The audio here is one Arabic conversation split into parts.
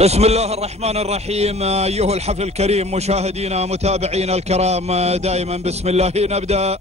بسم الله الرحمن الرحيم. أيها الحفل الكريم مشاهدينا متابعينا الكرام دائما بسم الله نبدأ.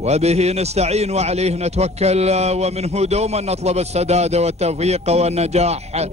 وبه نستعين وعليه نتوكل. ومنه دوما نطلب السداد والتوفيق والنجاح.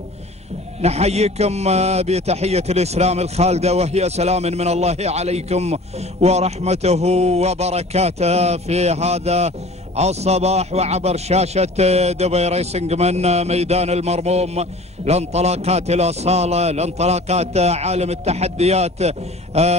نحييكم بتحية الإسلام الخالدة وهي سلام من الله عليكم ورحمته وبركاته في هذا الصباح وعبر شاشة دبي ريسنج من ميدان المرموم. الانطلاقات إلى صالة الانطلاقات عالم التحديات.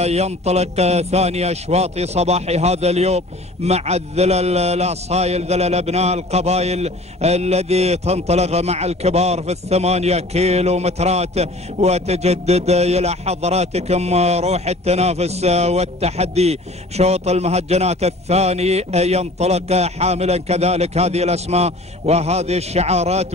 ينطلق ثاني أشواط صباح هذا اليوم مع الذلل الأصايل ذلل أبناء القبائل الذي تنطلق مع الكبار في الثمانية كيلو مترات وتجدد إلى حضراتكم روح التنافس والتحدي. شوط المهجنات الثاني ينطلق حاملا كذلك هذه الأسماء وهذه الشعارات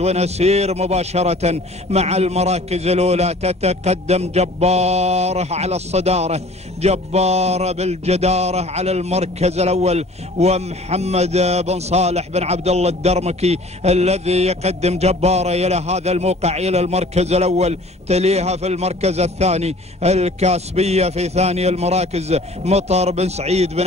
ونسير مباشرة مع المراكز الأولى. تتقدم جبارة على الصدارة جبارة بالجدارة على المركز الأول. ومحمد بن صالح بن عبد الله الدرمكي الذي يقدم جبارة إلى هذا الموقع إلى المركز الأول. تليها في المركز الثاني. الكاسبية في ثاني المراكز. مطر بن سعيد بن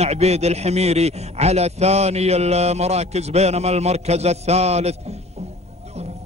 عبيد الحميري على ثاني المراكز بينما المركز الثالث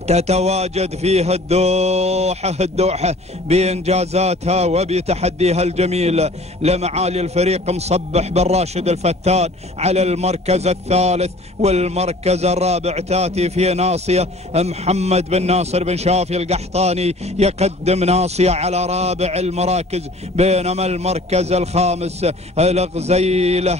تتواجد فيها الدوحة الدوحة بإنجازاتها وبتحديها الجميل. لمعالي الفريق مصبح بن راشد الفتان على المركز الثالث والمركز الرابع. تأتي في ناصية محمد بن ناصر بن شافي القحطاني. يقدم ناصية على رابع المراكز بينما المركز الخامس الغزيلة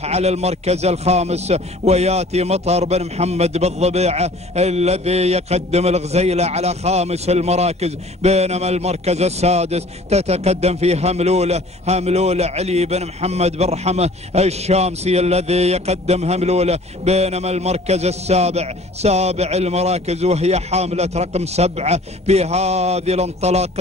على المركز الخامس. ويأتي مطر بن محمد بالضبيعة الذي يقدم الغزيلة زيلة على خامس المراكز بينما المركز السادس تتقدم فيه هملولة. هملولة علي بن محمد بن رحمة الشامسي الذي يقدم هملولة. بينما المركز السابع سابع المراكز وهي حاملة رقم سبعة في هذه الانطلاق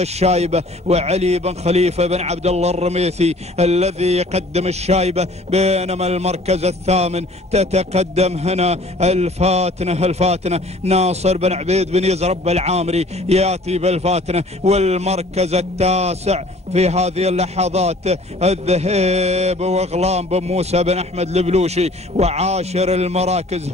الشايبة. وعلي بن خليفة بن عبد الله الرميثي الذي يقدم الشايبة. بينما المركز الثامن تتقدم هنا الفاتنة الفاتنة. ناصر بن عبيد بن يزر رب العامري ياتي بالفاتنه والمركز التاسع في هذه اللحظات الذهيب واغلام بن موسى بن أحمد البلوشي وعاشر المراكز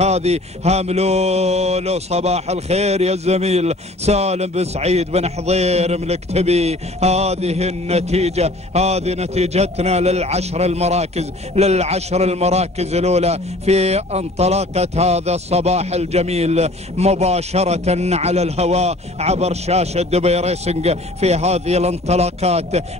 هذه. هاملولو صباح الخير يا الزميل سالم بن سعيد بن حضير ملكتبي هذه النتيجة هذه نتيجتنا للعشر المراكز للعشر المراكز الأولى في انطلاقة هذا الصباح الجميل مباشرة على الهواء عبر شاشة دبي ريسنج في هذه الانطلاقات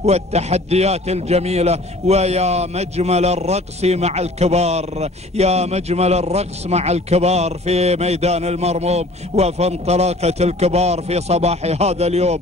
والتحديات الجميلة. ويا مجمل الرقص مع الكبار يا مجمل الرقص مع الكبار في ميدان المرموم وفي انطلاقة الكبار في صباح هذا اليوم.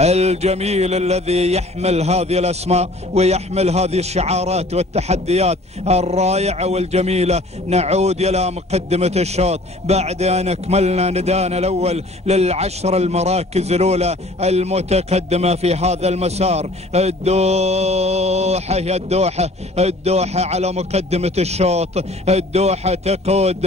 الجميل الذي يحمل هذه الأسماء ويحمل هذه الشعارات والتحديات الرائعة والجميلة. نعود إلى مقدمة الشوط. بعد أن أكملنا ندانا الأول للعشر المراكز الأولى المتقدمة في هذا المسار. الدوحة يا الدوحة الدوحة على مقدمة الشوط. الدوحة تقود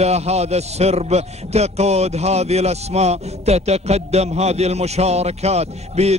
هذا السرب تقود هذه الأسماء تتقدم هذه المشاركات.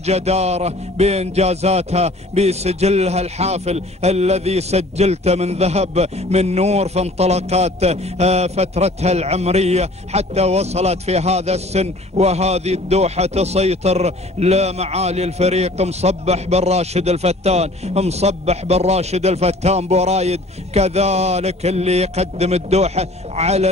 بجدارة بإنجازاتها بسجلها الحافل الذي سجلته من ذهب من نور في انطلاقات آه، فترتها العمرية حتى وصلت في هذا السن وهذه الدوحة تسيطر. لمعالي الفريق مصبح بن راشد الفتان مصبح بن راشد الفتان بورايد كذلك اللي يقدم الدوحة على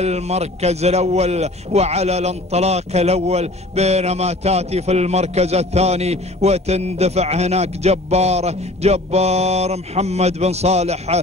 المركز الأول وعلى الانطلاق الأول بينما تاتي في المركز الثاني. وتندفع هناك جبارة جبار محمد بن صالح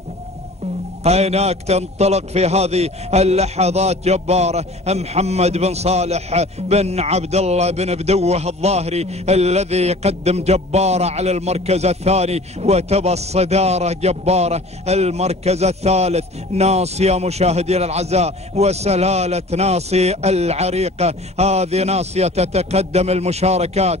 هناك تنطلق في هذه اللحظات جبارة. محمد بن صالح بن عبد الله بن بدوه الظاهري الذي يقدم جبارة على المركز الثاني وتبى الصدارة جبارة. المركز الثالث ناصية مشاهدي الأعزاء وسلالة ناصي العريقة هذه ناصية تتقدم المشاركات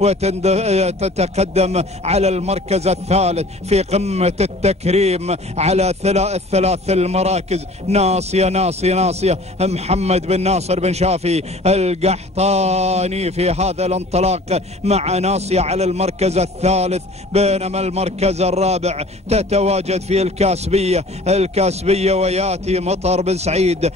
وتتقدم على المركز الثالث في قمة التكريم على الثلاث الثلاث المراكز. ناصية ناصية ناصية. محمد بن ناصر بن شافي القحطاني في هذا الانطلاق مع ناصية على المركز الثالث. بينما المركز الرابع تتواجد في الكاسبية. الكاسبية وياتي مطر بن سعيد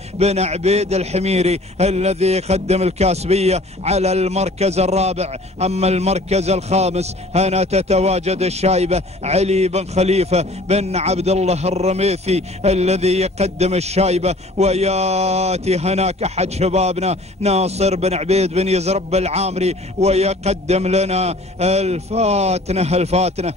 بن عبيد الحميري الذي يقدم الكاسبية على المركز الرابع. أما المركز الخامس هنا تتواجد الشايبة علي بن خليفة بن عبد الله الرميثي الذي يقدم الشايبة وياتي هناك أحد شبابنا ناصر بن عبيد بن يزرب العامري ويقدم لنا الفاتنة الفاتنة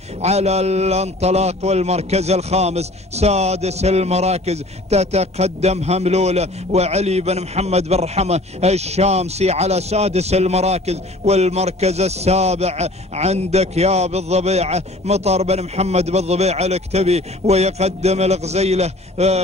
على الانطلاق والمركز الخامس سادس المراكز. تتقدم هملولة وعلي بن محمد بن رحمة الشامسي على سادس المراكز والمركز السابع عندك يا بالضبيعة مطر بن محمد بالضبيعة الأكتبي ويقدم الغزيلة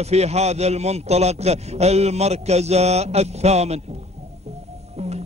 في هذا المنطلق المركز الثامن.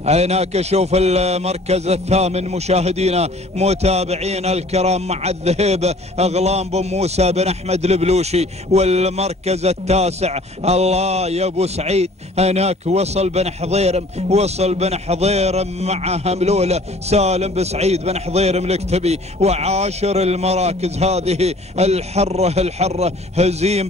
هناك شوف المركز الثامن مشاهدينا متابعينا الكرام مع الذهيب أغلام بن موسى بن أحمد البلوشي والمركز التاسع الله يا أبو سعيد. هناك وصل بن حضيرم وصل بن حضيرم مع هملولة. سالم بن سعيد بن حضيرم الاكتبي وعاشر المراكز هذه الحرة الحرة. هزيم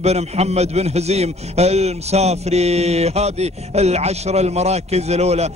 بن محمد بن هزيم المسافري هذه العشر المراكز الأولى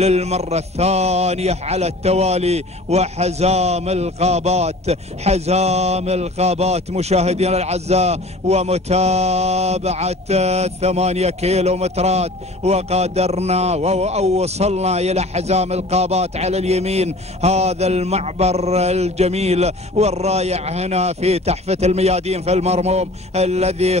للمرة الثانية على التوالي وحزام الغابات حزام الغابات مشاهدينا الأعزاء ومتابعة ثمانية كيلومترات وقدرنا أو وصلنا إلى حزام الغابات على اليمين. هذا المعبر الجميل والرائع هنا في تحفة الميادين في المرموم الذي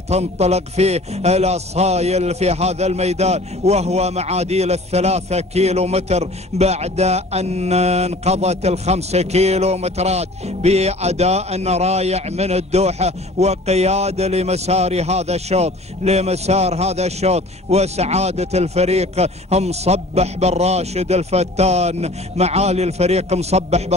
تنطلق فيه الأصايل في هذا الميدان وهو معاديل الثلاثة كيلو متر بعد أن انقضت الخمسة كيلو مترات بأداء رائع من الدوحة وقيادة لمسار هذا الشوط لمسار هذا الشوط وسعادة الفريق مصبح بن راشد الفتان معالي الفريق مصبح بن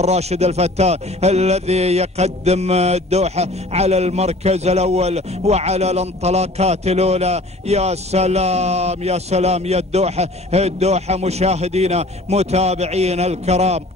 راشد الفتان الذي يقدم الدوحة على المركز الأول وعلى الانطلاقات الأولى. يا سلام يا سلام يا الدوحة الدوحة مشاهدينا. متابعينا الكرام.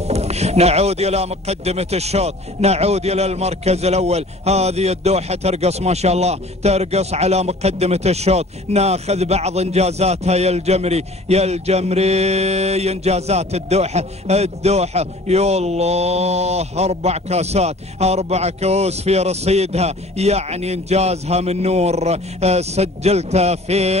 نعود إلى مقدمة الشوط. نعود إلى المركز الأول. هذه الدوحة ترقص ما شاء الله ترقص على مقدمة الشوط. ناخذ بعض إنجازاتها. يا الجمري يا الجمري إنجازات الدوحة. الدوحة يا الله أربع كاسات أربع كؤوس في رصيدها. يعني إنجازها من نور. سجلتها في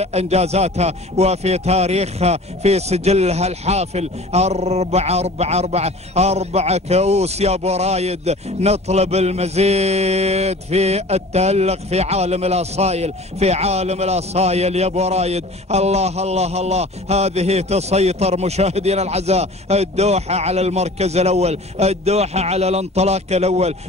إنجازاتها وفي تاريخها في سجلها الحافل. أربعة أربعة أربعة أربعة. كؤوس يا أبو رايد. نطلب المزيد في التألق في عالم الأصايل في عالم الأصايل يا أبو رايد. الله الله الله. هذه تسيطر مشاهدينا العزاء الدوحة على المركز الأول الدوحة على الانطلاق الأول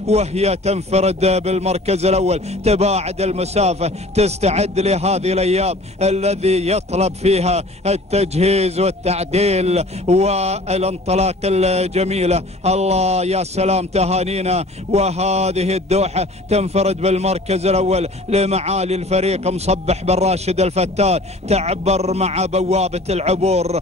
وهي تنفرد بالمركز الأول. تباعد المسافة تستعد لهذه الأيام الذي يطلب فيها التجهيز والتعديل والانطلاق الجميلة. الله يا سلام تهانينا. وهذه الدوحة تنفرد بالمركز الأول لمعالي الفريق مصبح بن راشد الفتان تعبر مع بوابة العبور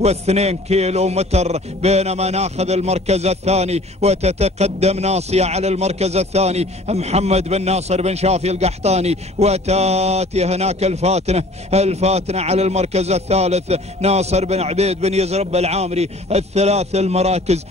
واثنين كيلو متر بينما ناخذ المركز الثاني وتتقدم ناصية على المركز الثاني. محمد بن ناصر بن شافي القحطاني. وتأتي هناك الفاتنة. الفاتنة على المركز الثالث. ناصر بن عبيد بن يزرب العامري. الثلاث المراكز.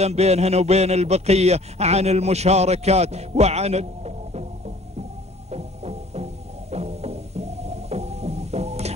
باعدا بينهن وبين البقية عن المشاركات وعن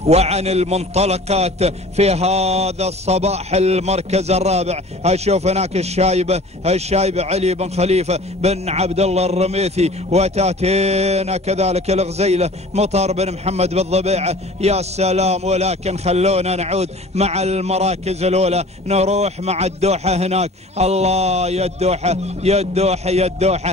وعن المنطلقات في هذا الصباح المركز الرابع. أشوف هناك الشايبه الشايبه علي بن خليفة بن عبد الله الرميثي وتاتينا كذلك الغزيلة مطر بن محمد بالضبيعة. يا سلام ولكن خلونا نعود مع المراكز الأولى. نروح مع الدوحة هناك. الله يا الدوحة يا الدوحة يا الدوحة.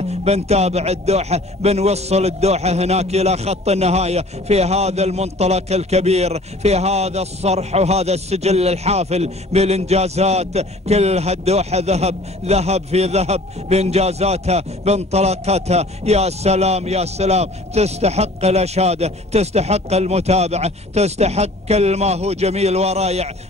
بنتابع الدوحة بنوصل الدوحة هناك إلى خط النهاية في هذا المنطلق الكبير. الكبير في هذا الصرح وهذا السجل الحافل بالإنجازات. كلها الدوحة ذهب ذهب في ذهب بإنجازاتها بانطلاقاتها يا سلام يا سلام. تستحق الأشادة تستحق المتابعة تستحق كل ما هو جميل ورائع.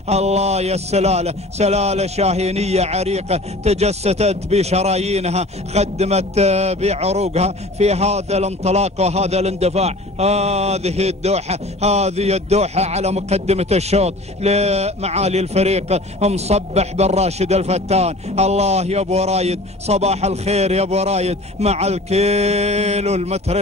الله يا السلالة سلالة شاهينية عريقة تجسدت بشرايينها قدمت بعروقها في هذا الانطلاق وهذا الاندفاع. هذه الدوحة هذه الدوحة. على مقدمة الشوط لمعالي الفريق مصبح بالراشد الفتان. الله يا أبو رايد صباح الخير يا أبو رايد مع الكيلو المتر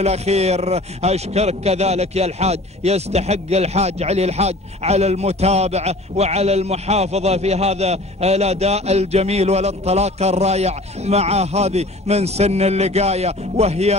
الأخير. أشكرك كذلك يا الحاج يستحق الحاج علي الحاج على المتابعة وعلى المحافظة في هذا الأداء الجميل والانطلاق الرائع. مع هذه من سن اللقاية وهي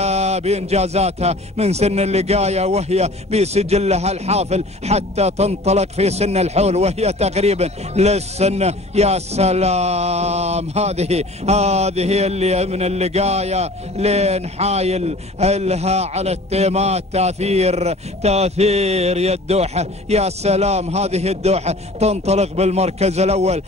بإنجازاتها من سن اللقاية وهي بسجلها الحافل. حتى تنطلق في سن الحول وهي تقريبا للسن. يا سلام. هذه هذه اللي من اللقاية لين حايل لها على التيمات. تاثير تاثير يا الدوحة. يا سلام. هذه الدوحة تنطلق بالمركز الأول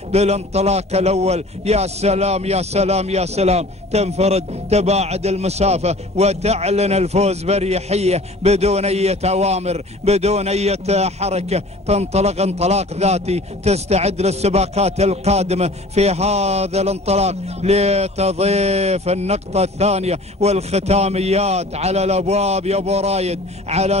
بالانطلاق الأول. يا سلام يا سلام يا سلام. تنفرد تباعد المسافة وتعلن الفوز بريحية بدون أي أوامر بدون أي حركة تنطلق انطلاق ذاتي تستعد للسباقات القادمة في هذا الانطلاق لتضيف النقطة الثانية والختاميات على الأبواب يا أبو رايد على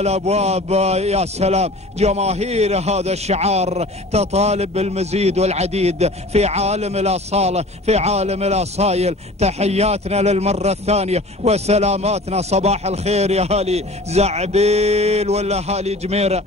الأبواب يا سلام. جماهير هذا الشعار تطالب بالمزيد والعديد في عالم الأصالة في عالم الأصايل. تحياتنا للمرة الثانية وسلاماتنا. صباح الخير يا هالي زعبيل ولا هالي جميرة؟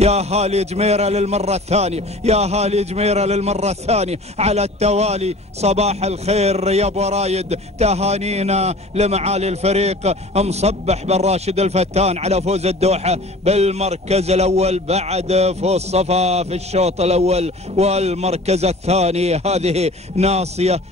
يا هالي جميرة للمرة الثانية يا هالي جميرة للمرة الثانية. على التوالي صباح الخير يا أبو رايد تهانينا لمعالي الفريق. مصبح بن راشد الفتان على فوز الدوحة بالمركز الأول بعد فوز صفا في الشوط الأول. والمركز الثاني هذه ناصية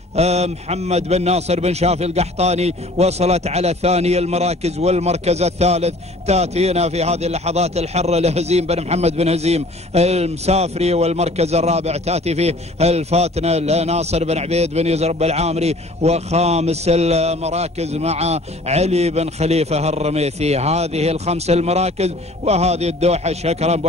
محمد بن ناصر بن شافي القحطاني. وصلت على ثاني المراكز والمركز الثالث. تأتينا في هذه اللحظات الحرة لهزيم بن محمد بن هزيم المسافري والمركز الرابع تأتي فيه الفاتنة لناصر بن عبيد بن يزرب العامري وخامس المراكز مع علي بن خليفة الرميثي. هذه الخمس المراكز وهذه الدوحة. شكرا أبو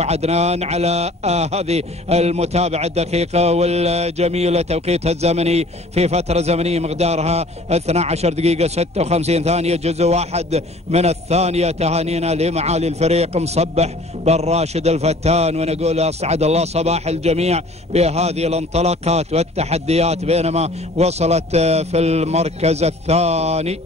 عدنان على هذه المتابعة الدقيقة والجميلة. توقيتها الزمني في فترة زمنية مقدارها 12 دقيقة 56 ثانية. جزء واحد من الثانية. تهانينا لمعالي الفريق مصبح بن راشد الفتان ونقول أسعد الله صباح الجميع بهذه الانطلاقات والتحديات بينما وصلت في المركز الثاني.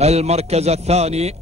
المركز الثاني.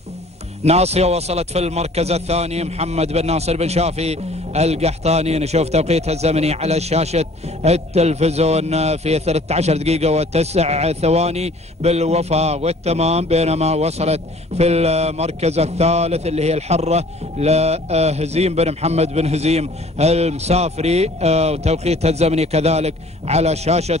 ناصية وصلت في المركز الثاني. محمد بن ناصر بن شافي. القحطاني نشوف توقيتها الزمني على شاشة التلفزيون في 13 دقيقة وتسع ثواني بالوفاء والتمام بينما وصلت في المركز الثالث اللي هي الحرة لهزيم بن محمد بن هزيم المسافري. وتوقيتها الزمني كذلك على شاشة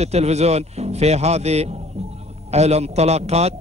التلفزيون في هذه الانطلاقات.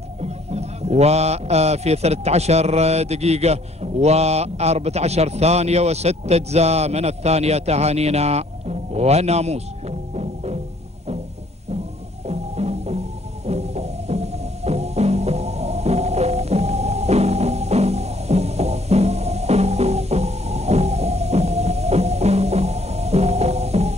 وفي 13 دقيقة و14 ثانية وست أجزاء من الثانية تهانينا وناموس.